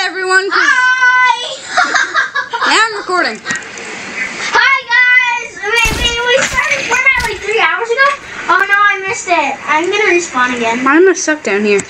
everyone. Hi! Now I'm recording. Hi guys! Wait, we started Fortnite like three hours ago? Oh no, I missed it. I'm gonna respawn again. I'm gonna suck down here.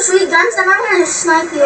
Up on some sweet guns and I'm gonna snipe you.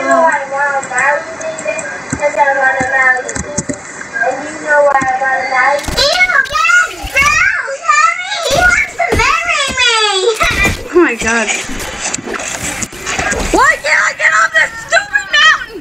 Ew, that's gross, Harry! He wants to marry me! Oh my god. Why can't I get off this stupid mountain?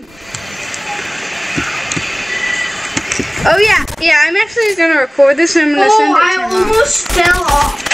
Oh yeah, yeah. I'm actually gonna record this and I'm gonna send oh, it I to your mom. almost fell off.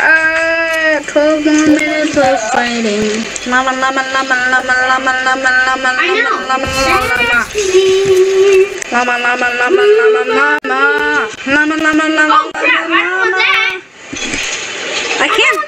Uh, 12 more minutes of fighting. Lama, lama, lama, lama, lama, lama, lama, I know. lama, lama, lama. Lama, lama, lama, lama, lama. Lama, lama, lama, Oh crap, I don't want lama. that. I I don't can't.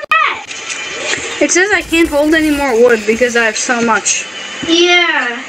It says I can't hold any more wood because I have so much. Yeah.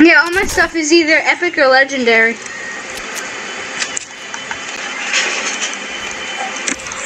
Yeah, all my stuff is either epic or legendary.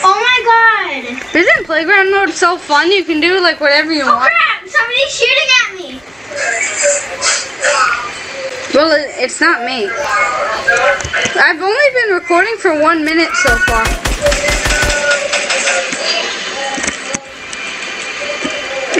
Oh my god. Isn't playground mode so fun? You can do like whatever you Oh want. crap, somebody's shooting at me. Well, it, it's not me. I've only been recording for one minute so far.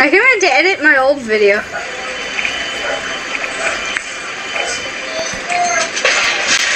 I came in to edit my old video.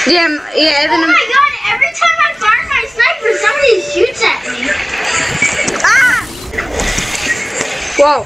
Yeah, yeah, Evan. Oh my god, every time I fire my sniper, somebody shoots at me. Whoa.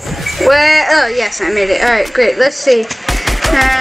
Where? Oh, yes, I made it. All right, great. Let's see. Uh,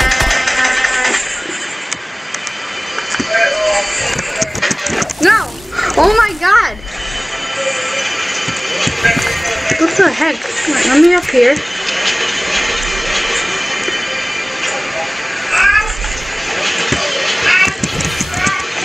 no! Oh my god! What the heck? Let me up here.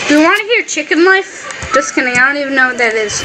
Do you want to hear chicken life? Just kidding. I don't even know what that is.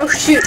Oh shoot!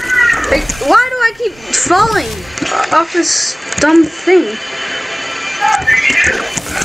Like, why do I keep falling off this dumb thing?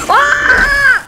Ah!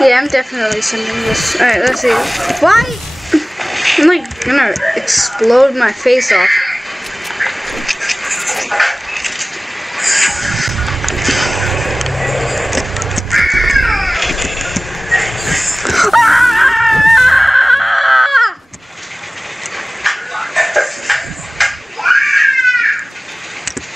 Yeah, I'm definitely sending this. All right, let's see. Why? I'm like gonna explode my face off.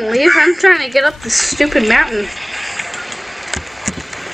Didn't leave. I'm trying to get up this stupid mountain.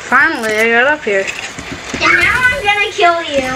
Finally, I got up here. And now I'm gonna kill you.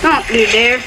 Don't you dare.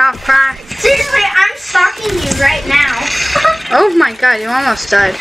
I'll cry. Seriously, I'm stalking you right now. Oh my god, you almost died.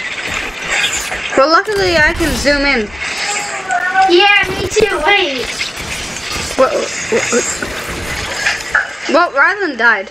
But luckily I can zoom in. yeah, me too. Wait. What, what, what? Well, Rylan died.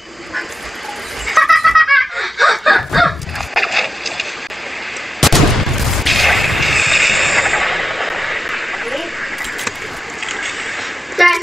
Guys,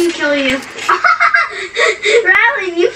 Gonna kill you. Rylan, you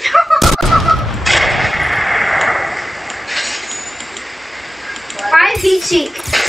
I have heat seek.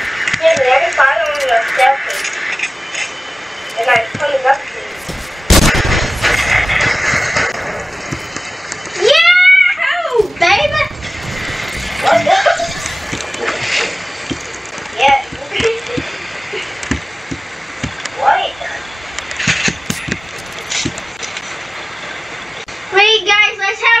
guys have.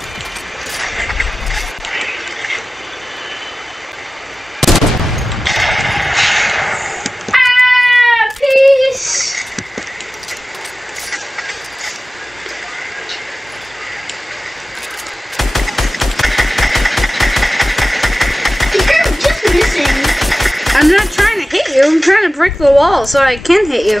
The wall so I can hit you.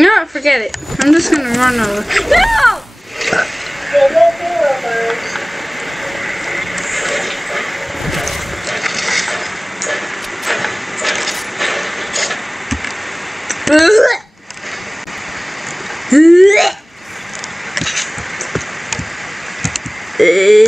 No. Forget it. I'm just gonna run over. No!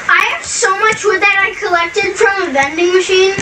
I have so much wood that I collected from a vending machine.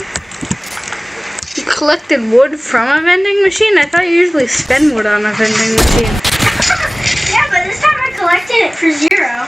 You collected wood from a vending machine? I thought you usually spend wood on a vending machine. Yeah, but this time I collected it for zero.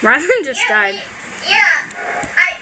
Rylan just died. Yeah, I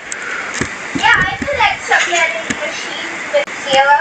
yeah I collect some vending machines with zero.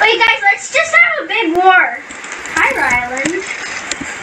Wait, guys, just have a big war. Hi, Ryland.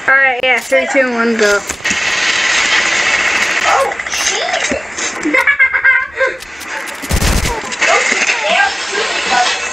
Alright, yeah, three, two, one, go. Oh Jesus! Those nail shooting buttons.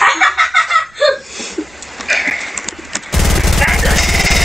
That's a,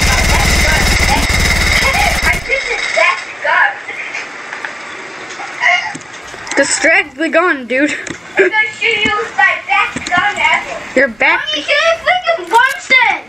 oh, that's good. That's, I think it's that gun. Distract the gun, dude. I'm gonna shoot you with my best gun ever. You're back. Mommy, can I freaking Bunsen?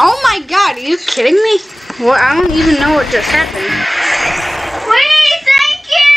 Oh my god, are you kidding me? Well, I don't even know what just happened. Wait, thank you.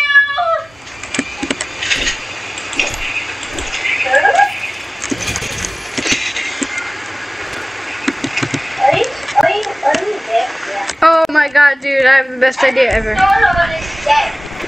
Are you, are you, are you there? Yeah. Oh my god, dude, I have the best idea ever.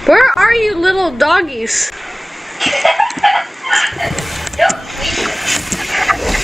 Where are you little doggies?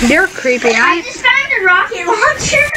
You're creepy. I I just found a rocket launcher.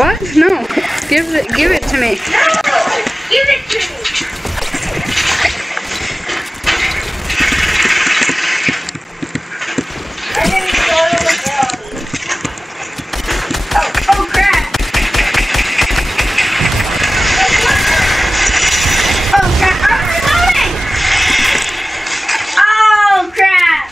what? No. Give it give it to me. No, give it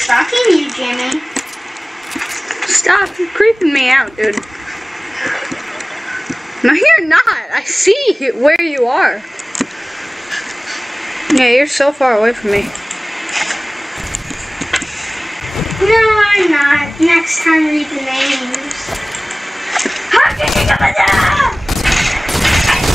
stalking you, Jimmy. Stop you're creeping me out, dude. No, you're not. I see where you are. Yeah, you're so far away from me. No, I'm not. Next time, read the names.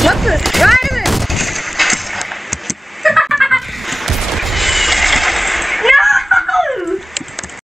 What the? Ryan!